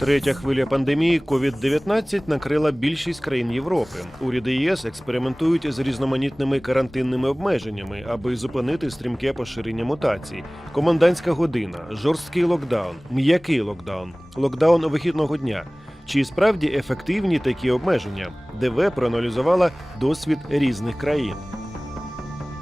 Третя хвиля пандемії COVID-19 накрила більшість країн Європи. Уряди ЄС експериментують з різноманітними карантинними обмеженнями, аби зупинити стрімке поширення мутацій. Комендантська година, жорсткий локдаун, м'який локдаун, локдаун вихідного дня. Чи справді ефективні такі обмеження? ДВ проаналізувала досвід різних країн.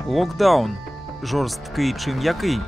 Локдаун. Жорсткий чи м'який?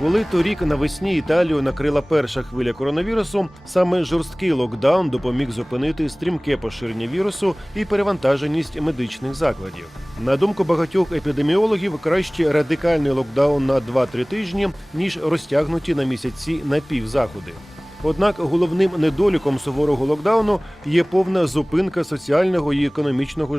Коли торік навесні Італію накрила перша хвиля коронавірусу, саме жорсткий локдаун допоміг зупинити стрімке поширення вірусу і перевантаженість медичних закладів. На думку багатьох епідеміологів, краще радикальний локдаун на 2-3 тижні, ніж розтягнуті на місяці напівзаходи. Однак головним недоліком суворого локдауну є повна зупинка соціального і економічного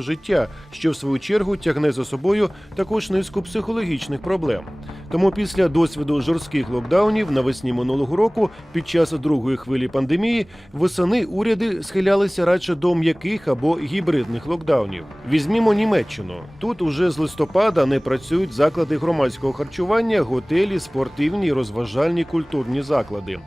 життя, що в свою чергу тягне за собою також низку психологічних проблем. Тому після досвіду жорстких локдаунів навесні минулого року, під час другої хвилі пандемії, восени уряди схилялися радше до м'яких або гібридних локдаунів. Візьмімо Німеччину. Тут уже з листопада не працюють заклади громадського харчування, готелі, спортивні, розважальні культурні заклади.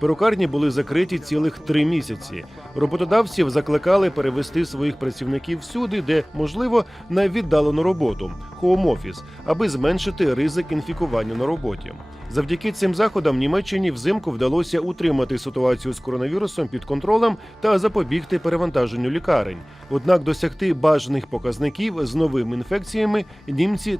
Перукарні були закриті цілих три місяці. Роботодавців закликали перевести своїх працівників всюди, де можливо на віддалену роботу хоум-офіс, аби зменшити ризик інфікування на роботі. Завдяки цим заходам Німеччині взимку вдалося утримати ситуацію з коронавірусом під контролем та запобігти перевантаженню лікарень. Однак досягти бажаних показників з новими інфекціями німці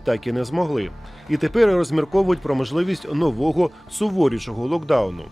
так і не змогли. І тепер розмірковують про можливість нового суворішого локдауну.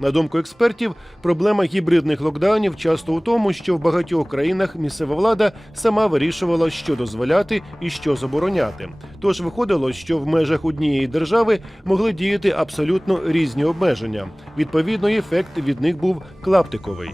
На думку експертів, проблема гібридних локдаунів часто у тому, що в багатьох країнах місцева влада сама вирішувала, що дозволяти і що забороняти. Тож виходило, що в межах однієї держави могли діяти абсолютно різні обмеження. Відповідно, ефект від них був клаптиковий.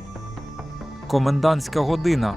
Комендантська година.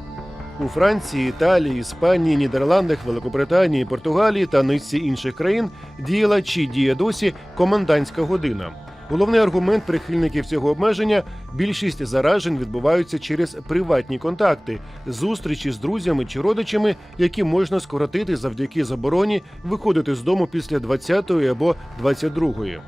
У Франції, Італії, Іспанії, Нідерландах, Великобританії, Португалії та низці інших країн діяла чи діє досі комендантська година. Головний аргумент прихильників цього обмеження більшість заражень відбуваються через приватні контакти, зустрічі з друзями чи родичами, які можна скоротити завдяки забороні виходити з дому після 20-ї або 22-ї.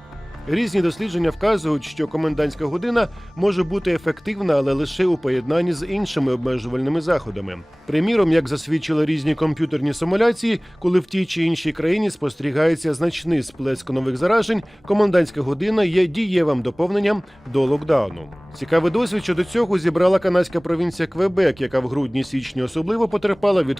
Різні дослідження вказують, що комендантська година може бути ефективна, але лише у поєднанні з іншими обмежувальними заходами. Приміром, як засвідчили різні комп'ютерні симуляції, коли в тій чи іншій країні спостерігається значний сплеск нових заражень, комендантська година є дієвим доповненням до локдауну. Цікавий досвід щодо цього зібрала канадська провінція Квебек, яка в грудні-січні особливо потерпала від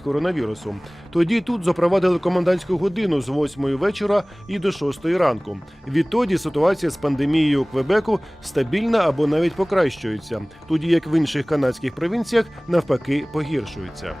коронавірусу. Тоді тут запровадили комендантську годину з 8 вечора і до 6 ранку. Відтоді ситуація з пандемією у Квебеку стабільна або навіть покращується, тоді як в інших канадських провінціях навпаки погіршується.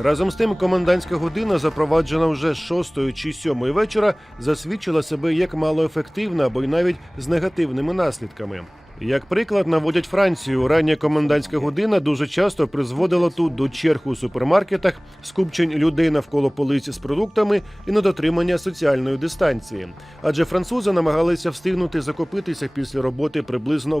Разом з тим, комендантська година, запроваджена вже з 6 чи 7 вечора, засвідчила себе як малоефективна або й навіть з негативними наслідками. Як приклад наводять Францію, рання комендантська година дуже часто призводила тут до черг у супермаркетах, скупчень людей навколо полиць з продуктами і недотримання соціальної дистанції. Адже французи намагалися встигнути закупитися після роботи приблизно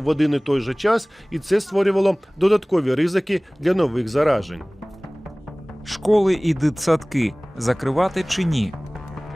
в один і той же час, і це створювало додаткові ризики для нових заражень. Школи і дитсадки. Закривати чи ні?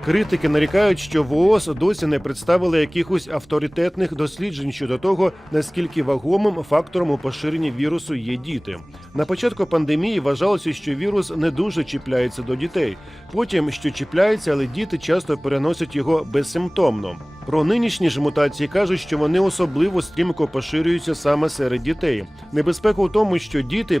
Критики нарікають, що ВООЗ досі не представили якихось авторитетних досліджень щодо того, наскільки вагомим фактором у поширенні вірусу є діти. На початку пандемії вважалося, що вірус не дуже чіпляється до дітей. Потім що чіпляється, але діти часто переносять його безсимптомно. Про нинішні ж мутації кажуть, що вони особливо стрімко поширюються саме серед дітей. Небезпека у тому, що діти,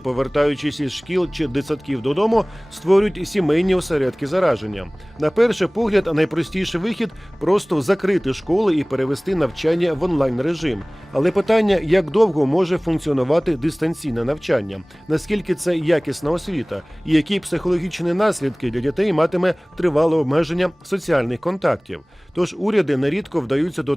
повертаючись із шкіл чи дитсадків додому, створюють сімейні осередки зараження. На перший погляд, найпростіший вихід просто закрити школи і перевести навчання в онлайн режим. Але питання, як довго може функціонувати дистанційне навчання, наскільки це якісна освіта, і які психологічні наслідки для дітей матиме тривале обмеження соціальних контактів. Тож уряди нерідко вдаються до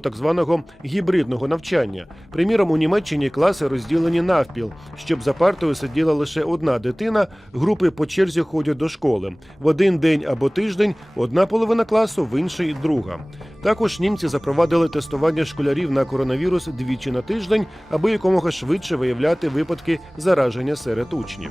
так званого гібридного навчання. Приміром, у Німеччині класи розділені навпіл, щоб за партою сиділа лише одна дитина, групи по черзі ходять до школи. В один день або тиждень одна половина класу, в інший друга. Також німці запровадили тестування школярів на коронавірус двічі на тиждень, аби якомога швидше виявляти випадки зараження серед учнів.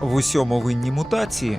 В усьому винні мутації.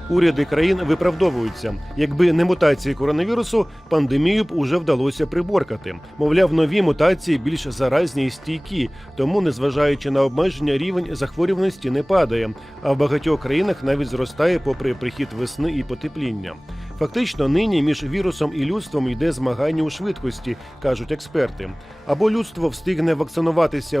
Уряди країн виправдовуються. Якби не мутації коронавірусу, пандемію б уже вдалося приборкати. Мовляв, нові мутації більш заразні і стійкі, тому, незважаючи на обмеження, рівень захворюваності не падає. А в багатьох країнах навіть зростає попри прихід весни і потепління. Фактично, нині між вірусом і людством йде змагання у швидкості, кажуть експерти. Або людство встигне вакцинуватися,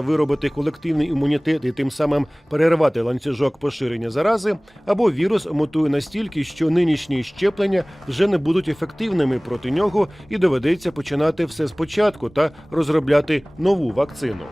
виробити колективний імунітет і тим самим перервати ланцюжок поширення зарази, або вірус мутує настільки, що нинішні щеплення вже не будуть ефективними проти нього, і доведеться починати все спочатку та розробляти нову вакцину.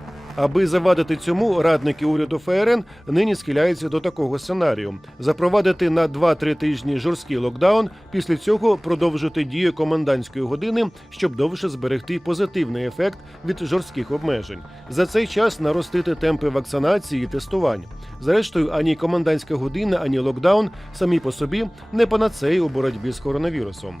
Аби завадити цьому, радники уряду ФРН нині схиляються до такого сценарію: запровадити на 2-3 тижні жорсткий локдаун, після цього продовжити дію комендантської години, щоб довше зберегти позитивний ефект від жорстких обмежень. За цей час наростити темпи вакцинації і тестувань. Зрештою, ані комендантська година, ані локдаун самі по собі не панацеї у боротьбі з коронавірусом.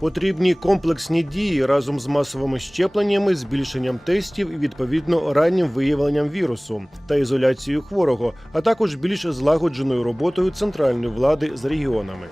Потрібні комплексні дії разом з масовими щепленнями, збільшенням тестів і відповідно раннім виявленням вірусу та ізоляцією хворого, а також більш злагодженою роботою центральної влади з регіонами.